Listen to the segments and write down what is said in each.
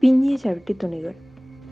പിഞ്ഞിയ ചവിട്ടിത്തുണികൾ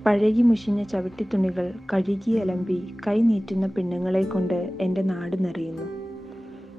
പഴകി മുഷിഞ്ഞ ചവിട്ടിത്തുണികൾ കഴുകി അലമ്പി കൈ നീറ്റുന്ന പെണ്ണുങ്ങളെ കൊണ്ട് എന്റെ നാട് നിറയുന്നു.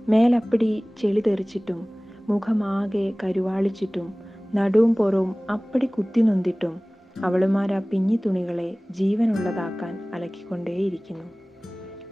മേലപ്പടി ചെളി തെറിച്ചിട്ടും മുഖമാകെ കരുവാളിച്ചിട്ടും നടുവും പുറവും അപ്പടി കുത്തി നൊന്തിട്ടും അവളുമാർ ആ പിഞ്ഞി തുണികളെ ജീവനുള്ളതാക്കാൻ അലക്കിക്കൊണ്ടേയിരിക്കുന്നു.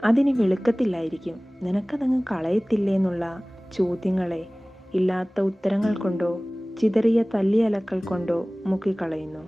അതിന് വെളുക്കത്തില്ലായിരിക്കും. നിനക്കതങ്ങ് കളയത്തില്ലേ എന്നുള്ള ചോദ്യങ്ങളെ ഇല്ലാത്ത ഉത്തരങ്ങൾ കൊണ്ടോ ചിതറിയ തല്ലിയലക്കൽ കൊണ്ടോ മുക്കിക്കളയുന്നു.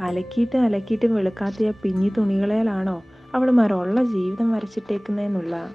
അലക്കിയിട്ട് അലക്കിയിട്ട് വെളുക്കാത്ത പിഞ്ഞി തുണികളേലാണോ അവളുമാരുള്ള ജീവിതം വരച്ചിട്ടേക്കുന്നതെന്നുള്ള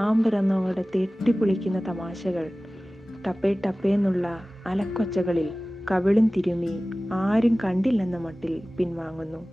ആമ്പിറന്നവളുടെ തെട്ടിപ്പൊളിക്കുന്ന തമാശകൾ. ടപ്പേ ടപ്പേന്നുള്ള അലക്കൊച്ചകളിൽ കവിളും തിരുമി ആരും കണ്ടില്ലെന്ന മട്ടിൽ പിൻവാങ്ങുന്നു.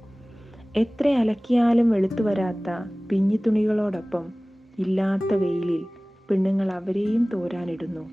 എത്ര അലക്കിയാലും വെളുത്തു വരാത്ത പിഞ്ഞിത്തുണികളോടൊപ്പം ഇല്ലാത്ത വെയിലിൽ പെണ്ണുങ്ങൾ അവരെയും തോരാനിടുന്നു.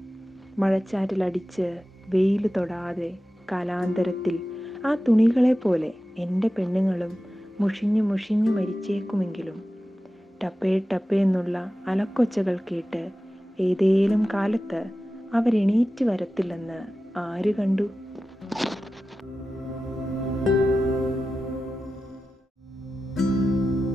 മഴച്ചാറ്റിലടിച്ച് വെയിൽ തൊടാതെ കാലാന്തരത്തിൽ ആ തുണികളെ പോലെ എന്റെ പെണ്ണുങ്ങളും മുഷിഞ്ഞു മുഷിഞ്ഞു മരിച്ചേക്കുമെങ്കിലും ടപ്പേ ടപ്പേ എന്നുള്ള അലക്കൊച്ചകൾ കേട്ട് ഏതേലും കാലത്ത് അവരെണീറ്റ് വരത്തില്ലെന്ന് ആര് കണ്ടു?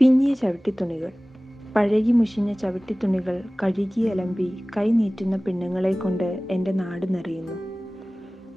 പിഞ്ഞിയ ചവിട്ടിത്തുണികൾ. പഴകി മുഷിഞ്ഞ ചവിട്ടിത്തുണികൾ കഴുകി അലമ്പി കൈ നീറ്റുന്ന പെണ്ണുങ്ങളെ കൊണ്ട് എന്റെ നാട് നിറയുന്നു.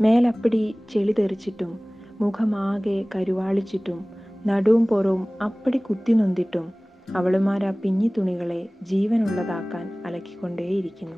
മേലപ്പടി ചെളി തെറിച്ചിട്ടും മുഖമാകെ കരുവാളിച്ചിട്ടും നടുവും പുറവും അപ്പടി കുത്തി നൊന്തിട്ടും അവളുമാർ ആ പിഞ്ഞി തുണികളെ ജീവനുള്ളതാക്കാൻ അലക്കിക്കൊണ്ടേയിരിക്കുന്നു.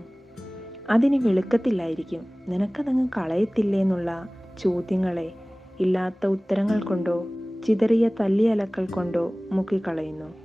അതിന് വെളുക്കത്തില്ലായിരിക്കും. നിനക്കതങ്ങ് കളയത്തില്ലേ എന്നുള്ള ചോദ്യങ്ങളെ ഇല്ലാത്ത ഉത്തരങ്ങൾ കൊണ്ടോ ചിതറിയ തല്ലിയലക്കൽ കൊണ്ടോ മുക്കിക്കളയുന്നു.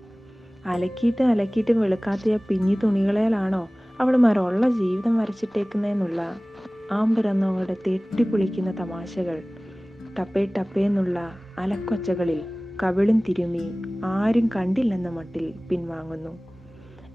അലക്കിയിട്ട് അലക്കിയിട്ട് വെളുക്കാത്ത പിഞ്ഞി തുണികളേലാണോ അവളുമാരുള്ള ജീവിതം വരച്ചിട്ടേക്കുന്നതെന്നുള്ള ആമ്പിറന്നവരുടെ തെട്ടിപ്പൊളിക്കുന്ന തമാശകൾ. ടപ്പേ ടപ്പേന്നുള്ള അലക്കൊച്ചകളിൽ കവിളും തിരുമി ആരും കണ്ടില്ലെന്ന മട്ടിൽ പിൻവാങ്ങുന്നു.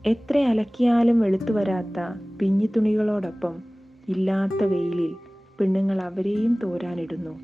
എത്ര അലക്കിയാലും വെളുത്തു വരാത്ത പിഞ്ഞിത്തുണികളോടൊപ്പം ഇല്ലാത്ത വെയിലിൽ പെണ്ണുങ്ങൾ അവരെയും തോരാനിടുന്നു.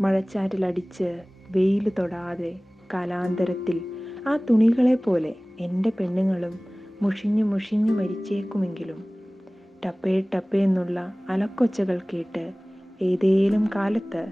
മഴച്ചാറ്റിലടിച്ച് വെയിൽ തൊടാതെ കാലാന്തരത്തിൽ ആ തുണികളെ പോലെ എന്റെ പെണ്ണുങ്ങളും മുഷിഞ്ഞു മുഷിഞ്ഞു മരിച്ചേക്കുമെങ്കിലും ടപ്പേ ടപ്പേ എന്നുള്ള അലക്കൊച്ചകൾ കേട്ട് ഏതേലും കാലത്ത്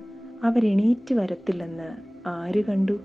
അവരെണീറ്റ് വരത്തില്ലെന്ന് ആര് കണ്ടു?